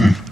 Listen.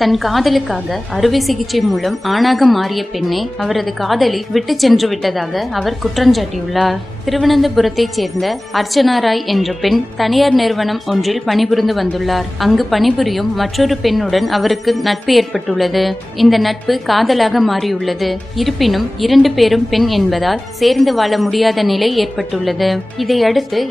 தன் காதலுக்காக அறுவை சிகிச்சை மூலம் ஆணாக மாறிய பெண்ணை அவரது காதலி விட்டு சென்று விட்டதாக அவர் குற்றஞ்சாட்டியுள்ளார் திருவனந்தபுரத்தைச் சேர்ந்த அர்ச்சனா ராய் என்ற பெண் தனியார் நிறுவனம் ஒன்றில் பணிபுரிந்து வந்துள்ளார். அங்கு பணிபுரியும் மற்றொரு பெண்ணுடன் அவருக்கு நட்பு ஏற்பட்டுள்ளது. இந்த நட்பு காதலாக மாறியுள்ளது. இருப்பினும் இரண்டு பேரும் பெண் என்பதால் சேர்ந்து வாழ முடியாத நிலை ஏற்பட்டுள்ளது. இதையடுத்து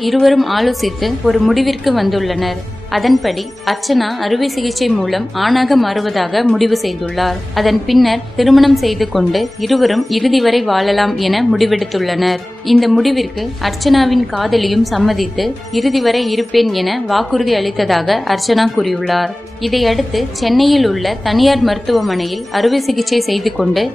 இருவரும் ஆலோசித்து ஒரு முடிவிற்கு வந்துள்ளனர். அதன்படி அர்ச்சனா அறுவை சிகிச்சை மூலம் ஆணாக மாறுவதாக முடிவு செய்துள்ளார். அதன் பின்னர் திருமணம் செய்து கொண்டு இருவரும் இறுதி வரை வாழலாம் என முடிவெடுத்துள்ளனர். இந்த முடிவிற்கு அர்ச்சனாவின் காதலியும் சம்மதித்து இறுதி வரை இருப்பேன் என வாக்குறுதி அளித்ததாக அர்ச்சனா கூறியுள்ளார். இதையடுத்து சென்னையில் உள்ள தனியார் மருத்துவமனையில் அறுவை சிகிச்சை செய்து கொண்டு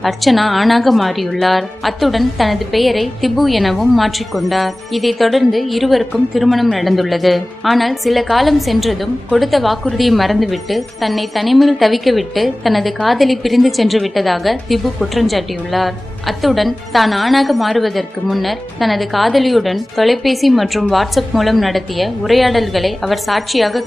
அர்ச்சனா ஆணாக மாறியுள்ளார். அத்துடன் தனது பெயரை திபு எனவும் மாற்றிக்கொண்டார். இதைத் தொடர்ந்து இருவருக்கும் திருமணம் நடந்துள்ளது. ஆனால் சில காலம் சென்று சென்றதும் கொடுத்த வாக்குறுதியை மறந்துவிட்டு தன்னை தனிமையில் தவிக்கவிட்டு தனது காதலி பிரிந்து சென்று விட்டதாக திபு குற்றஞ்சாட்டியுள்ளார் அத்துடன் தான் ஆணாக மாறுவதற்கு முன்னர் தனது காதலியுடன் தொலைபேசி மற்றும் வாட்ஸ்அப் மூலம் நடத்திய உரையாடல்களை அவர் சாட்சியாக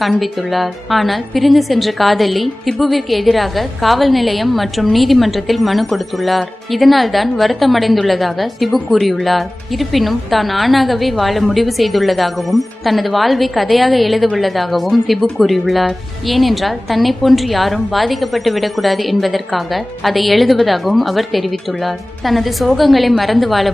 காண்பித்துள்ளார். ஆனால் பிரிந்து சென்ற காதலி திபுவிற்கு எதிராக காவல் நிலையம் மற்றும் நீதிமன்றத்தில் மனு கொடுத்துள்ளார். இதனால்தான் வருத்தமடைந்துள்ளதாக திபு கூறியுள்ளார். இருப்பினும் தான் ஆணாகவே வாழ முடிவு செய்துள்ளதாகவும் தனது வாழ்வை கதையாக எழுதவுள்ளதாகவும் திபு கூறியுள்ளார். ஏனென்றால் தன்னை போன்று யாரும் பாதிக்கப்பட்டு விடக்கூடாது என்பதற்காக அதை எழுதுவதாகவும் அவர் தெரிவித்துள்ளார். தனது சோகங்களை மறந்து வாழ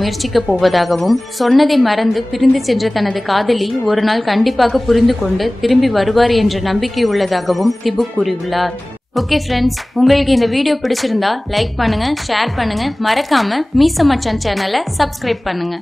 முயற்சிக்கப் போவதாகவும் சொன்னதை மறந்து பிரிந்து சென்ற தனது காதலி ஒரு நாள் கண்டிப்பாக புரிந்து கொண்டு திரும்பி வருவார் என்ற நம்பிக்கை உள்ளதாகவும் திபு கூறியுள்ளார். ஓகே ஃப்ரெண்ட்ஸ் உங்களுக்கு இந்த வீடியோ பிடிச்சிருந்தா லைக் பண்ணுங்க ஷேர் பண்ணுங்க. மறக்காம மீச மச்சான் சேனலை சப்ஸ்கிரைப் பண்ணுங்க.